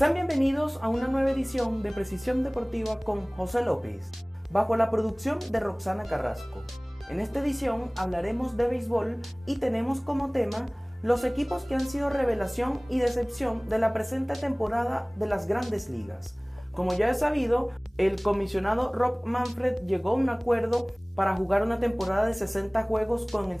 Sean bienvenidos a una nueva edición de Precisión Deportiva con José López, bajo la producción de Roxana Carrasco. En esta edición hablaremos de béisbol y tenemos como tema los equipos que han sido revelación y decepción de la presente temporada de las grandes ligas. Como ya he sabido, el comisionado Rob Manfred llegó a un acuerdo para jugar una temporada de 60 juegos con el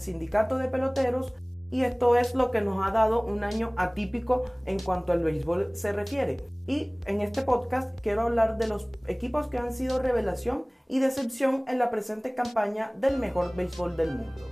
sindicato de peloteros y esto es lo que nos ha dado un año atípico en cuanto al béisbol se refiere. Y en este podcast quiero hablar de los equipos que han sido revelación y decepción en la presente campaña del mejor béisbol del mundo.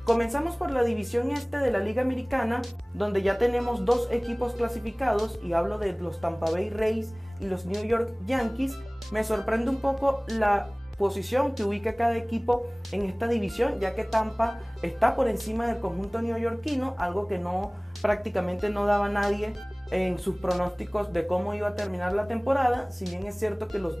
Comenzamos por la división este de la Liga Americana, donde ya tenemos dos equipos clasificados, y hablo de los Tampa Bay Rays y los New York Yankees. Me sorprende un poco la posición que ubica cada equipo en esta división, ya que Tampa está por encima del conjunto neoyorquino, algo que no prácticamente no daba nadie en sus pronósticos de cómo iba a terminar la temporada, si bien es cierto que los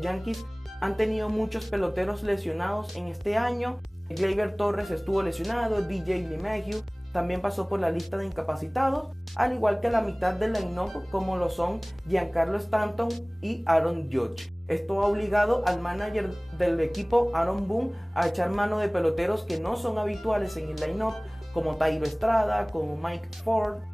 Yankees han tenido muchos peloteros lesionados en este año, Gleyber Torres estuvo lesionado, DJ LeMahieu también pasó por la lista de incapacitados, al igual que la mitad del line-up como lo son Giancarlo Stanton y Aaron Judge. Esto ha obligado al manager del equipo, Aaron Boone, a echar mano de peloteros que no son habituales en el line-up, como Tairo Estrada, como Mike Ford.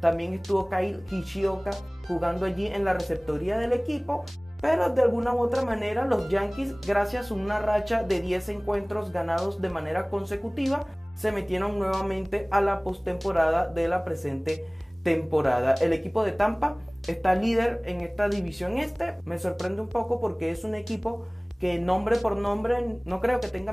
También estuvo Kyle Hishioka jugando allí en la receptoría del equipo. Pero de alguna u otra manera los Yankees, gracias a una racha de 10 encuentros ganados de manera consecutiva, se metieron nuevamente a la postemporada de la presente temporada. El equipo de Tampa está líder en esta división este. Me sorprende un poco porque es un equipo que nombre por nombre no creo que tenga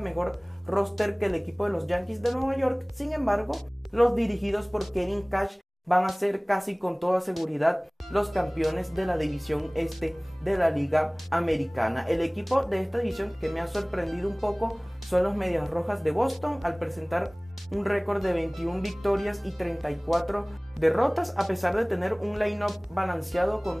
mejor roster que el equipo de los Yankees de Nueva York. Sin embargo, los dirigidos por Kevin Cash van a ser casi con toda seguridad los campeones de la división este de la Liga Americana. El equipo de esta división que me ha sorprendido un poco son los Medias Rojas de Boston al presentar un récord de 21 victorias y 34 derrotas a pesar de tener un line-up balanceado con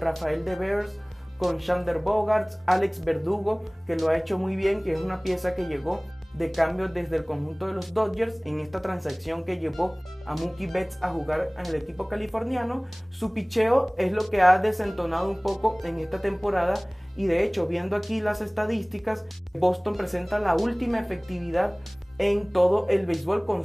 Rafael Devers, con Shander Bogarts, Alex Verdugo que lo ha hecho muy bien, que es una pieza que llegó de cambio desde el conjunto de los Dodgers en esta transacción que llevó a Mookie Betts a jugar en el equipo californiano. Su picheo es lo que ha desentonado un poco en esta temporada y de hecho viendo aquí las estadísticas, Boston presenta la última efectividad en todo el béisbol con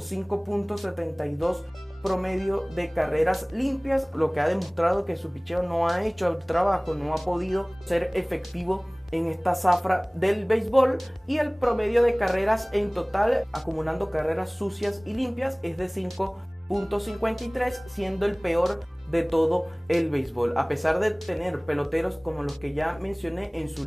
5.72 promedio de carreras limpias, lo que ha demostrado que su picheo no ha hecho el trabajo, no ha podido ser efectivo en esta zafra del béisbol y el promedio de carreras en total acumulando carreras sucias y limpias es de 5.53 siendo el peor de todo el béisbol. A pesar de tener peloteros como los que ya mencioné en su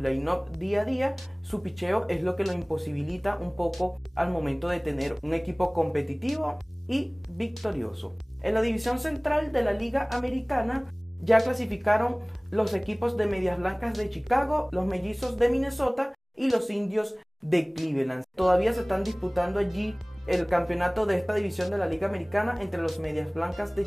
line-up día a día, su picheo es lo que lo imposibilita un poco al momento de tener un equipo competitivo y victorioso. En la división central de la Liga Americana ya clasificaron los equipos de Medias Blancas de Chicago, los Mellizos de Minnesota y los Indios de Cleveland. Todavía se están disputando allí el campeonato de esta división de la Liga Americana entre los Medias Blancas de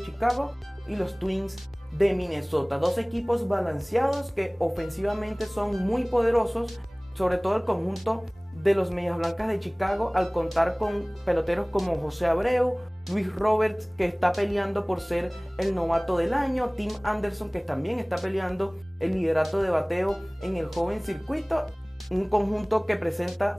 Chicago y los Twins de Minnesota. Dos equipos balanceados que ofensivamente son muy poderosos, sobre todo el conjunto de los Medias Blancas de Chicago al contar con peloteros como José Abreu, Luis Roberts que está peleando por ser el novato del año, Tim Anderson que también está peleando el liderato de bateo en el joven circuito, un conjunto que presenta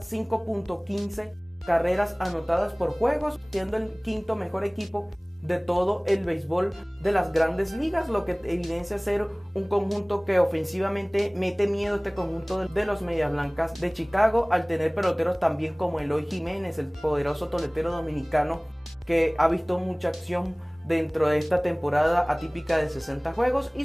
5.15 carreras anotadas por juegos, siendo el quinto mejor equipo de todo el béisbol de las grandes ligas, lo que evidencia ser un conjunto que ofensivamente mete miedo a este conjunto de los Medias Blancas de Chicago al tener peloteros también como Eloy Jiménez, el poderoso toletero dominicano que ha visto mucha acción dentro de esta temporada atípica de 60 juegos y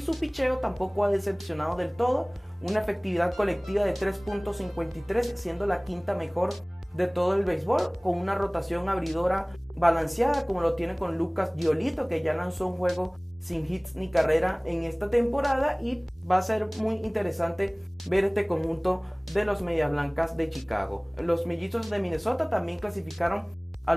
su picheo tampoco ha decepcionado del todo, una efectividad colectiva de 3.53 siendo la quinta mejor de todo el béisbol, con una rotación abridora balanceada como lo tiene con Lucas Giolito, que ya lanzó un juego sin hits ni carrera en esta temporada y va a ser muy interesante ver este conjunto de los Medias Blancas de Chicago. Los Mellizos de Minnesota también clasificaron a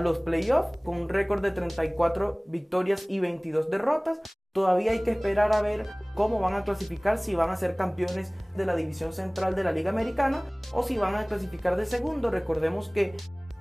los playoffs con un récord de 34 victorias y 22 derrotas. Todavía hay que esperar a ver cómo van a clasificar, si van a ser campeones de la división central de la Liga Americana o si van a clasificar de segundo. Recordemos que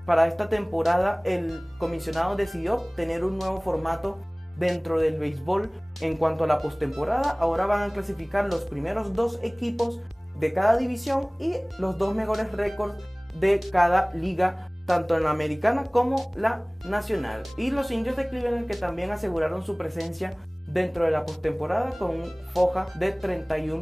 para esta temporada el comisionado decidió tener un nuevo formato dentro del béisbol en cuanto a la postemporada. Ahora van a clasificar los primeros dos equipos de cada división y los dos mejores récords de cada liga, tanto en la americana como la nacional. Y los indios de Cleveland que también aseguraron su presencia dentro de la postemporada con un foja de 31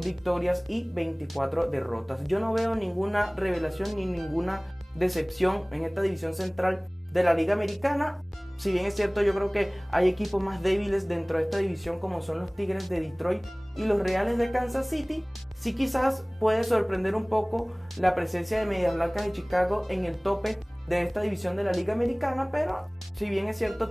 victorias y 24 derrotas. Yo no veo ninguna revelación ni ninguna decepción en esta división central de la Liga Americana. Si bien es cierto, yo creo que hay equipos más débiles dentro de esta división como son los Tigres de Detroit y los Reales de Kansas City. Sí quizás puede sorprender un poco la presencia de Medias Blancas de Chicago en el tope de esta división de la Liga Americana, pero si bien es cierto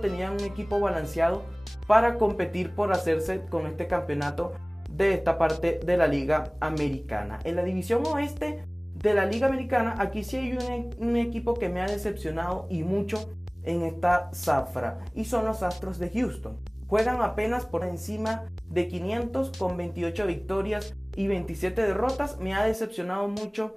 tenían un equipo balanceado para competir por hacerse con este campeonato de esta parte de la Liga Americana. En la división oeste de la Liga Americana, aquí sí hay un, equipo que me ha decepcionado y mucho en esta zafra y son los Astros de Houston. Juegan apenas por encima de 500 con 28 victorias y 27 derrotas. Me ha decepcionado mucho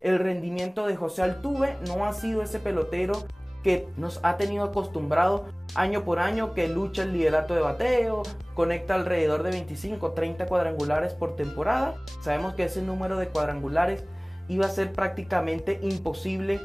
el rendimiento de José Altuve. No ha sido ese pelotero que nos ha tenido acostumbrado año por año, que lucha el liderato de bateo, conecta alrededor de 25 30 cuadrangulares por temporada. Sabemos que ese número de cuadrangulares iba a ser prácticamente imposible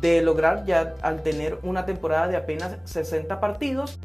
de lograr ya al tener una temporada de apenas 60 partidos.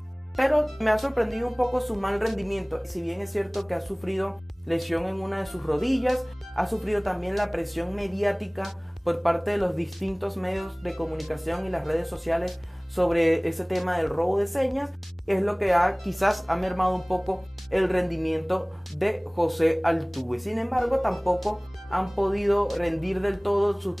Pero me ha sorprendido un poco su mal rendimiento. Si bien es cierto que ha sufrido lesión en una de sus rodillas, ha sufrido también la presión mediática por parte de los distintos medios de comunicación y las redes sociales sobre ese tema del robo de señas, es lo que ha quizás ha mermado un poco el rendimiento de José Altuve. Sin embargo, tampoco han podido rendir del todo sus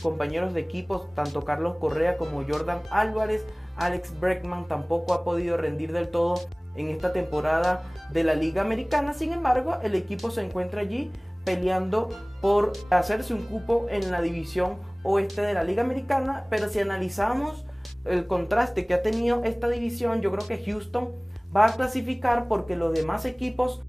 compañeros de equipos, tanto Carlos Correa como Jordan Álvarez. Alex Breckman tampoco ha podido rendir del todo en esta temporada de la Liga Americana. Sin embargo, el equipo se encuentra allí peleando por hacerse un cupo en la división oeste de la Liga Americana. Pero si analizamos el contraste que ha tenido esta división, yo creo que Houston va a clasificar porque los demás equipos,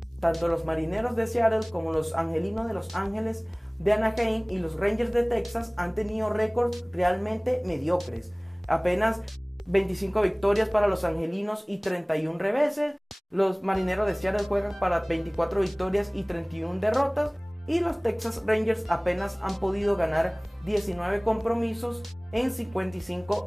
tanto los Marineros de Seattle como los Angelinos de Los Ángeles, de Anaheim y los Rangers de Texas han tenido récords realmente mediocres. Apenas 25 victorias para los angelinos y 31 reveses. Los marineros de Seattle juegan para 24 victorias y 31 derrotas. Y los Texas Rangers apenas han podido ganar 19 compromisos en 55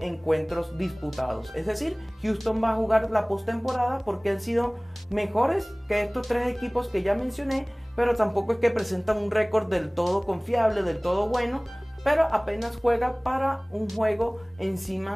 encuentros disputados. Es decir, Houston va a jugar la postemporada porque han sido mejores que estos tres equipos que ya mencioné pero tampoco es que presentan un récord del todo confiable, del todo bueno, pero apenas juega para un juego encima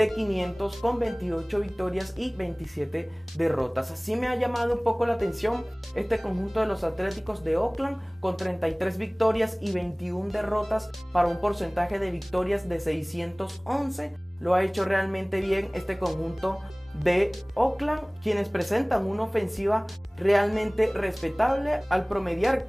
de 500 con 28 victorias y 27 derrotas. Así me ha llamado un poco la atención este conjunto de los Atléticos de Oakland con 33 victorias y 21 derrotas para un porcentaje de victorias de 611. Lo ha hecho realmente bien este conjunto de Oakland, quienes presentan una ofensiva realmente respetable al promediar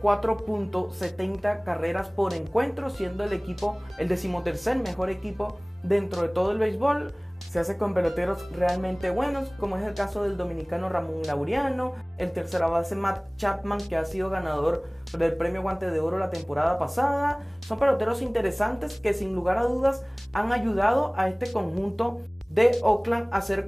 4.70 carreras por encuentro, siendo el equipo el decimotercer mejor equipo dentro de todo el béisbol. Se hace con peloteros realmente buenos, como es el caso del dominicano Ramón Lauriano, el tercera base Matt Chapman, que ha sido ganador del premio Guante de Oro la temporada pasada. Son peloteros interesantes que sin lugar a dudas han ayudado a este conjunto de Oakland a ser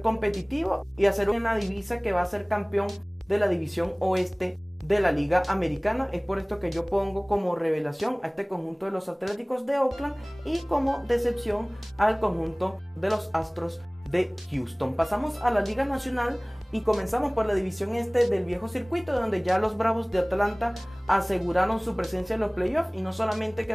competitivo y a ser una divisa que va a ser campeón de la división oeste de la Liga Americana. Es por esto que yo pongo como revelación a este conjunto de los Atléticos de Oakland y como decepción al conjunto de los Astros de Houston. Pasamos a la Liga Nacional y comenzamos por la división este del viejo circuito donde ya los Bravos de Atlanta aseguraron su presencia en los playoffs y no solamente que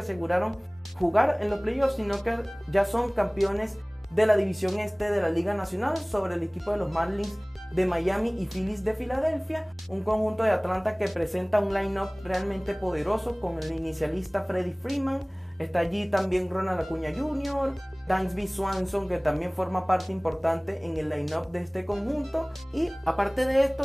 aseguraron jugar en los playoffs sino que ya son campeones de la división este de la Liga Nacional sobre el equipo de los Marlins de Miami y Phillies de Filadelfia, un conjunto de Atlanta que presenta un line-up realmente poderoso con el inicialista Freddie Freeman, está allí también Ronald Acuña Jr., Dansby Swanson que también forma parte importante en el line-up de este conjunto y aparte de esto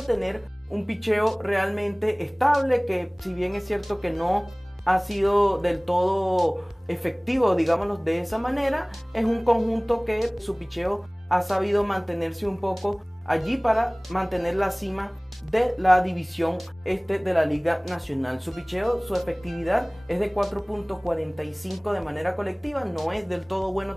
tener un picheo realmente estable que si bien es cierto que no ha sido del todo efectivo, digámoslo de esa manera. Es un conjunto que su picheo ha sabido mantenerse un poco allí para mantener la cima de la división este de la Liga Nacional. Su picheo, su efectividad es de 4.45 de manera colectiva, no es del todo bueno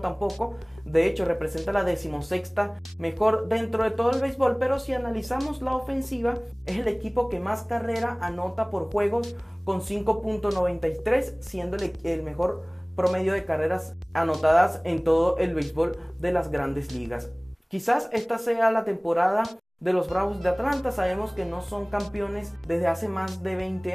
tampoco. De hecho, representa la decimosexta mejor dentro de todo el béisbol, pero si analizamos la ofensiva, es el equipo que más carrera anota por juegos con 5.93, siendo el, el mejor promedio de carreras anotadas en todo el béisbol de las grandes ligas. Quizás esta sea la temporada de los Bravos de Atlanta. Sabemos que no son campeones desde hace más de 20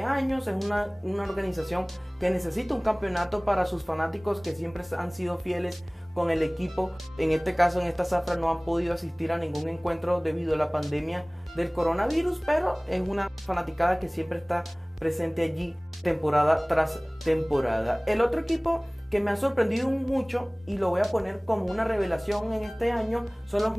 años. Es una, una, organización que necesita un campeonato para sus fanáticos que siempre han sido fieles con el equipo. En este caso, en esta zafra no han podido asistir a ningún encuentro debido a la pandemia del coronavirus, pero es una fanaticada que siempre está presente allí temporada tras temporada. El otro equipo que me ha sorprendido mucho y lo voy a poner como una revelación en este año son los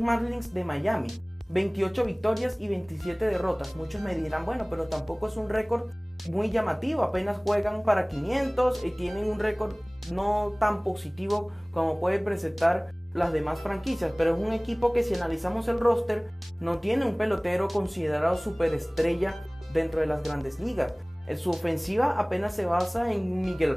Marlins de Miami. 28 victorias y 27 derrotas. Muchos me dirán, bueno, pero tampoco es un récord muy llamativo. Apenas juegan para 500 y tienen un récord no tan positivo como puede presentar las demás franquicias. Pero es un equipo que si analizamos el roster no tiene un pelotero considerado superestrella dentro de las grandes ligas. Su ofensiva apenas se basa en Miguel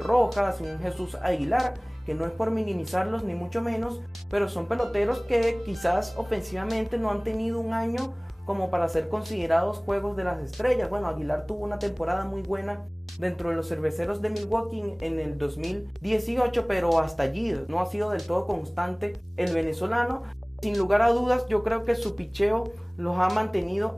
Rojas, en Jesús Aguilar, que no es por minimizarlos ni mucho menos, pero son peloteros que quizás ofensivamente no han tenido un año como para ser considerados juegos de las estrellas. Bueno, Aguilar tuvo una temporada muy buena dentro de los cerveceros de Milwaukee en el 2018, pero hasta allí no ha sido del todo constante el venezolano. Sin lugar a dudas, yo creo que su picheo los ha mantenido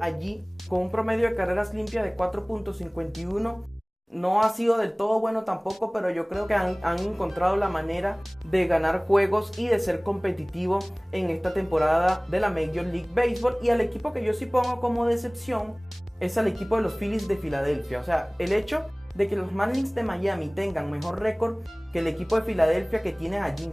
allí con un promedio de carreras limpias de 4.51 no ha sido del todo bueno tampoco, pero yo creo que han, encontrado la manera de ganar juegos y de ser competitivo en esta temporada de la Major League Baseball. Y al equipo que yo sí pongo como decepción es al equipo de los Phillies de Filadelfia. O sea, el hecho de que los Marlins de Miami tengan mejor récord que el equipo de Filadelfia que tiene a Jim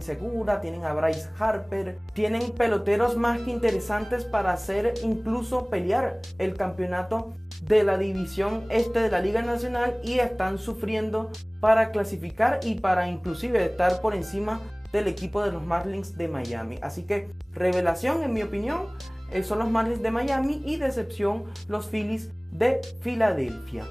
Segura, tienen a Bryce Harper, tienen peloteros más que interesantes para hacer incluso pelear el campeonato de la división este de la Liga Nacional y están sufriendo para clasificar y para inclusive estar por encima del equipo de los Marlins de Miami. Así que revelación en mi opinión eh, son los Marlins de Miami y decepción los Phillies de Filadelfia.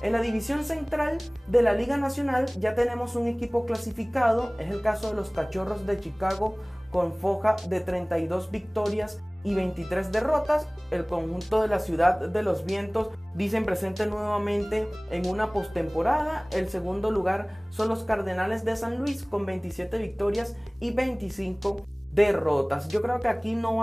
En la división central de la Liga Nacional ya tenemos un equipo clasificado, es el caso de los Cachorros de Chicago con foja de 32 victorias y 23 derrotas. El conjunto de la ciudad de los vientos dicen presente nuevamente en una postemporada. El segundo lugar son los Cardenales de San Luis con 27 victorias y 25 derrotas. Yo creo que aquí no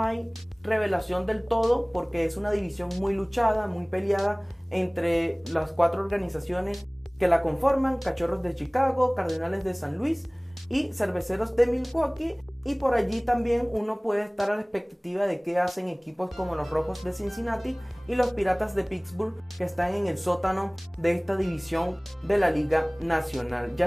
hay revelación del todo porque es una división muy luchada, muy peleada entre las cuatro organizaciones que la conforman, Cachorros de Chicago, Cardenales de San Luis y Cerveceros de Milwaukee. Y por allí también uno puede estar a la expectativa de qué hacen equipos como los Rojos de Cincinnati y los Piratas de Pittsburgh que están en el sótano de esta división de la Liga Nacional. Ya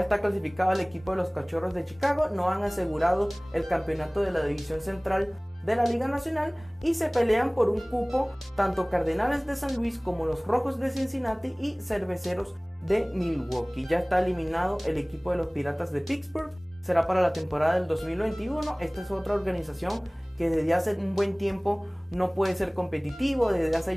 está clasificado el equipo de los Cachorros de Chicago, no han asegurado el campeonato de la división central de la Liga Nacional y se pelean por un cupo tanto Cardenales de San Luis como los Rojos de Cincinnati y Cerveceros de Milwaukee. Ya está eliminado el equipo de los Piratas de Pittsburgh será para la temporada del 2021. Esta es otra organización que desde hace un buen tiempo no puede ser competitivo, desde hace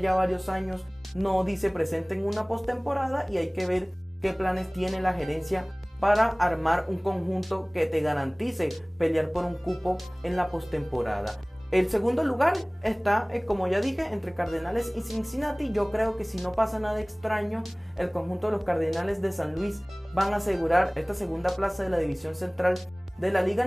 ya varios años no dice presente en una postemporada y hay que ver qué planes tiene la gerencia para armar un conjunto que te garantice pelear por un cupo en la postemporada. El segundo lugar está, eh, como ya dije, entre Cardenales y Cincinnati. Yo creo que si no pasa nada extraño, el conjunto de los Cardenales de San Luis van a asegurar esta segunda plaza de la división central de la Liga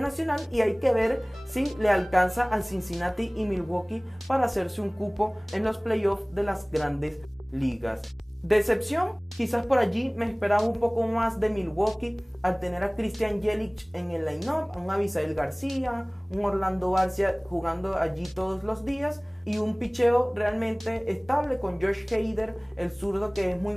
Nacional y hay que ver si le alcanza al Cincinnati y Milwaukee para hacerse un cupo en los playoffs de las grandes ligas. Decepción, quizás por allí me esperaba un poco más de Milwaukee al tener a Christian Jelic en el line-up, a un Abisael García, un Orlando Garcia jugando allí todos los días y un picheo realmente estable con George Hader, el zurdo que es muy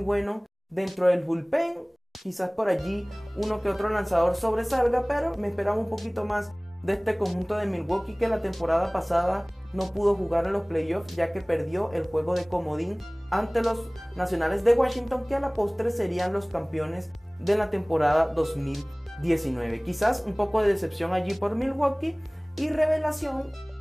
bueno dentro del bullpen. Quizás por allí uno que otro lanzador sobresalga, pero me esperaba un poquito más de este conjunto de Milwaukee que la temporada pasada no pudo jugar en los playoffs ya que perdió el juego de comodín ante los Nacionales de Washington que a la postre serían los campeones de la temporada 2019. Quizás un poco de decepción allí por Milwaukee y revelación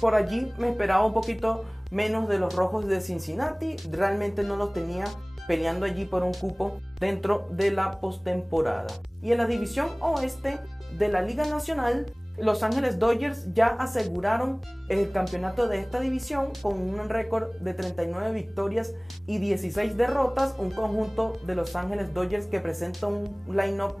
por allí me esperaba un poquito menos de los rojos de Cincinnati. Realmente no los tenía peleando allí por un cupo dentro de la postemporada. Y en la división oeste de la Liga Nacional, los Ángeles Dodgers ya aseguraron el campeonato de esta división con un récord de 39 victorias y 16 derrotas, un conjunto de Los Ángeles Dodgers que presenta un line-up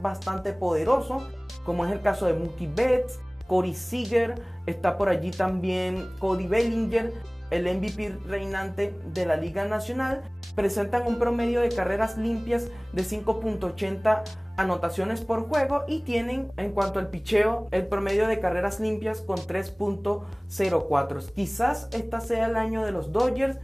bastante poderoso, como es el caso de Mookie Betts, Corey Seager, está por allí también Cody Bellinger, el MVP reinante de la Liga Nacional, presentan un promedio de carreras limpias de 5.80 anotaciones por juego y tienen en cuanto al picheo el promedio de carreras limpias con 3.04. Quizás esta sea el año de los Dodgers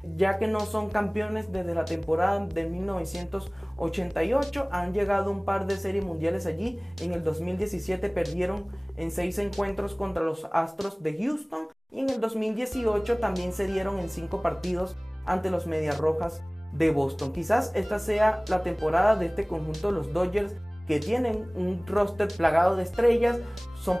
ya que no son campeones desde la temporada de 1988. Han llegado un par de series mundiales allí. En el 2017 perdieron en seis encuentros contra los Astros de Houston. Y en el 2018 también se dieron en cinco partidos ante los Medias Rojas de Boston. Quizás esta sea la temporada de este conjunto de los Dodgers que tienen un roster plagado de estrellas, son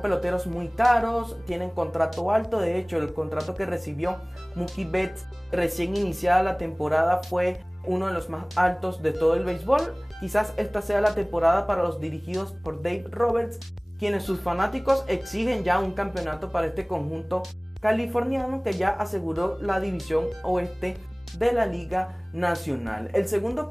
peloteros muy caros, tienen contrato alto, de hecho el contrato que recibió Mookie Betts recién iniciada la temporada fue uno de los más altos de todo el béisbol. Quizás esta sea la temporada para los dirigidos por Dave Roberts, quienes sus fanáticos exigen ya un campeonato para este conjunto californiano que ya aseguró la división oeste de la Liga Nacional. El segundo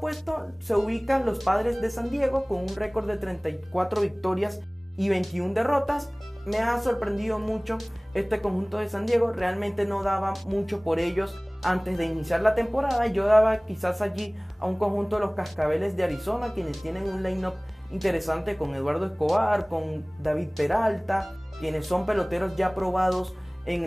puesto se ubican los Padres de San Diego con un récord de 34 victorias y 21 derrotas. Me ha sorprendido mucho este conjunto de San Diego. Realmente no daba mucho por ellos antes de iniciar la temporada. Yo daba quizás allí a un conjunto de los Cascabeles de Arizona, quienes tienen un line-up interesante con Eduardo Escobar, con David Peralta, quienes son peloteros ya probados en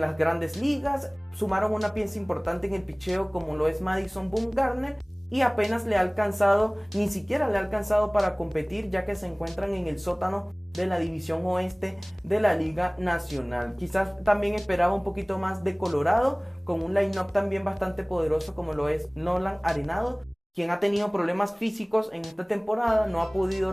las grandes ligas. Sumaron una pieza importante en el picheo como lo es Madison Bumgarner y apenas le ha alcanzado, ni siquiera le ha alcanzado para competir ya que se encuentran en el sótano de la división oeste de la Liga Nacional. Quizás también esperaba un poquito más de Colorado con un line-up también bastante poderoso como lo es Nolan Arenado, quien ha tenido problemas físicos en esta temporada, no ha podido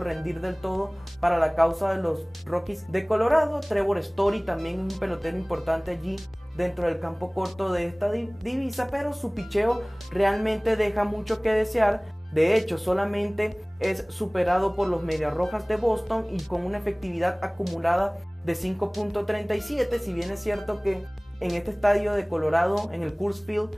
rendir del todo para la causa de los Rockies de Colorado. Trevor Story también es un pelotero importante allí dentro del campo corto de esta divisa, pero su picheo realmente deja mucho que desear. De hecho, solamente es superado por los Medias Rojas de Boston y con una efectividad acumulada de 5.37, si bien es cierto que en este estadio de Colorado, en el Coors Field,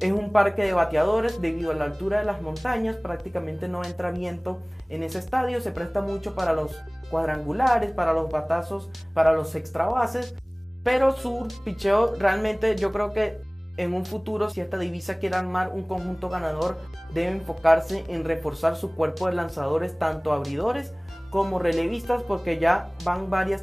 es un parque de bateadores debido a la altura de las montañas, prácticamente no entra viento en ese estadio, se presta mucho para los cuadrangulares, para los batazos, para los extra bases, pero su picheo realmente yo creo que en un futuro si esta divisa quiere armar un conjunto ganador debe enfocarse en reforzar su cuerpo de lanzadores tanto abridores como relevistas porque ya van varias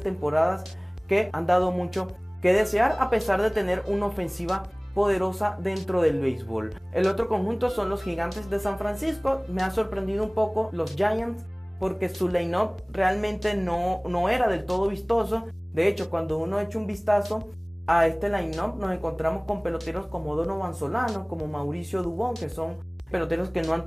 temporadas que han dado mucho que desear a pesar de tener una ofensiva poderosa dentro del béisbol. El otro conjunto son los gigantes de San Francisco. Me ha sorprendido un poco los Giants porque su line-up realmente no, no era del todo vistoso. De hecho, cuando uno echa un vistazo a este line-up, nos encontramos con peloteros como Donovan Solano, como Mauricio Dubón, que son peloteros que no han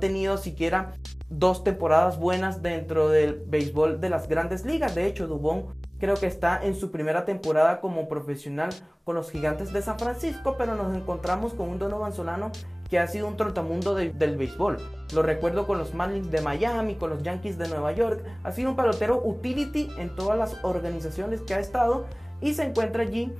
tenido siquiera dos temporadas buenas dentro del béisbol de las grandes ligas. De hecho, Dubón creo que está en su primera temporada como profesional con los gigantes de San Francisco, pero nos encontramos con un Donovan Solano que ha sido un trotamundo del béisbol. Lo recuerdo con los Marlins de Miami, con los Yankees de Nueva York. Ha sido un pelotero utility en todas las organizaciones que ha estado y se encuentra allí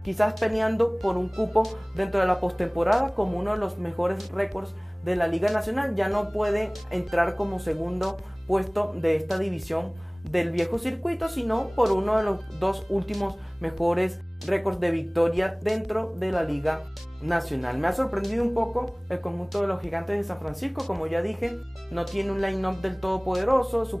quizás peleando por un cupo dentro de la postemporada como uno de los mejores récords de la Liga Nacional. Ya no puede entrar como segundo puesto de esta división del viejo circuito, sino por uno de los dos últimos mejores récords de victoria dentro de la Liga Nacional. Me ha sorprendido un poco el conjunto de los gigantes de San Francisco, como ya dije, no tiene un line-up del todo poderoso, su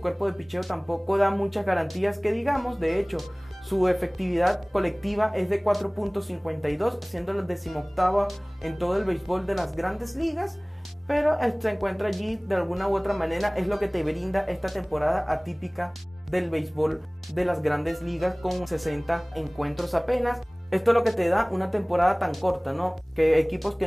cuerpo de picheo tampoco da muchas garantías que digamos, de hecho, su efectividad colectiva es de 4.52, siendo la decimoctava en todo el béisbol de las grandes ligas pero se encuentra allí de alguna u otra manera, es lo que te brinda esta temporada atípica del béisbol de las grandes ligas con 60 encuentros apenas. Esto es lo que te da una temporada tan corta, ¿no? Que equipos que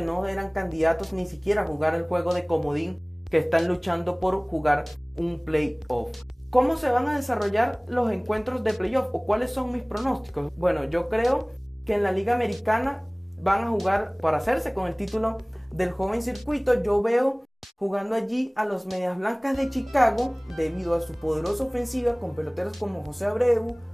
no eran candidatos ni siquiera a jugar el juego de comodín, que están luchando por jugar un playoff. ¿Cómo se van a desarrollar los encuentros de playoff o cuáles son mis pronósticos? Bueno, yo creo que en la liga americana van a jugar para hacerse con el título del joven circuito. Yo veo jugando allí a los Medias Blancas de Chicago debido a su poderosa ofensiva con peloteros como José Abreu,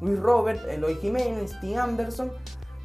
Luis Robert, Eloy Jiménez, Steve Anderson.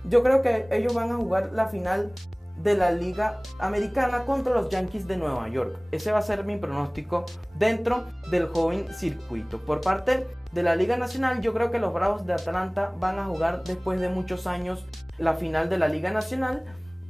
Yo creo que ellos van a jugar la final de la Liga Americana contra los Yankees de Nueva York. Ese va a ser mi pronóstico dentro del joven circuito. Por parte de la Liga Nacional, yo creo que los Bravos de Atlanta van a jugar después de muchos años la final de la Liga Nacional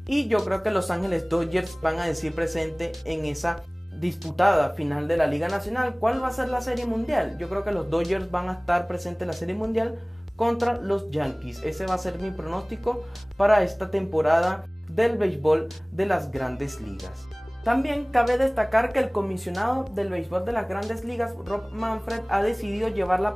y yo creo que Los Ángeles Dodgers van a decir presente en esa disputada final de la Liga Nacional. ¿Cuál va a ser la Serie Mundial? Yo creo que los Dodgers van a estar presentes en la Serie Mundial contra los Yankees. Ese va a ser mi pronóstico para esta temporada del béisbol de las grandes ligas. También cabe destacar que el comisionado del béisbol de las grandes ligas, Rob Manfred, ha decidido llevar la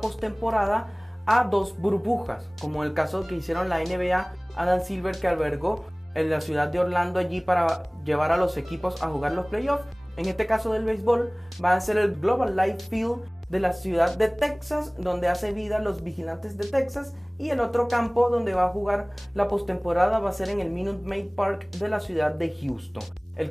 postemporada a dos burbujas, como el caso que hicieron la NBA, Adam Silver que albergó en la ciudad de Orlando allí para llevar a los equipos a jugar los playoffs. En este caso del béisbol va a ser el Global Life Field de la ciudad de Texas, donde hace vida los vigilantes de Texas, y el otro campo donde va a jugar la postemporada va a ser en el Minute Maid Park de la ciudad de Houston. El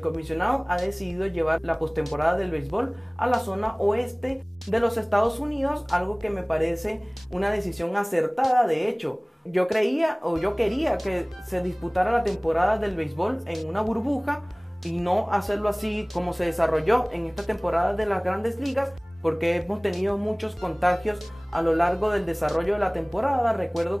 comisionado ha decidido llevar la postemporada del béisbol a la zona oeste de los Estados Unidos, algo que me parece una decisión acertada. De hecho, yo creía o yo quería que se disputara la temporada del béisbol en una burbuja y no hacerlo así como se desarrolló en esta temporada de las grandes ligas, porque hemos tenido muchos contagios a lo largo del desarrollo de la temporada. Recuerdo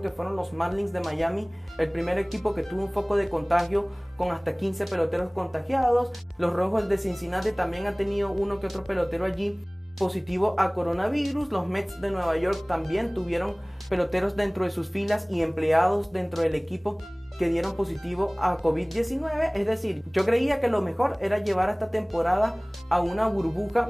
que fueron los Marlins de Miami el primer equipo que tuvo un foco de contagio con hasta 15 peloteros contagiados. Los Rojos de Cincinnati también han tenido uno que otro pelotero allí positivo a coronavirus. Los Mets de Nueva York también tuvieron peloteros dentro de sus filas y empleados dentro del equipo que dieron positivo a COVID-19. Es decir, yo creía que lo mejor era llevar esta temporada a una burbuja,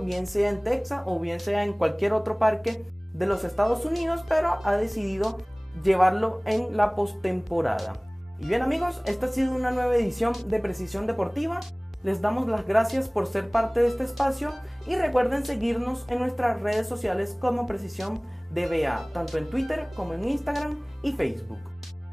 bien sea en Texas o bien sea en cualquier otro parque de los Estados Unidos, pero ha decidido llevarlo en la postemporada. Y bien amigos, esta ha sido una nueva edición de Precisión Deportiva. Les damos las gracias por ser parte de este espacio y recuerden seguirnos en nuestras redes sociales como Precisión DBA, tanto en Twitter como en Instagram y Facebook.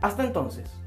Hasta entonces.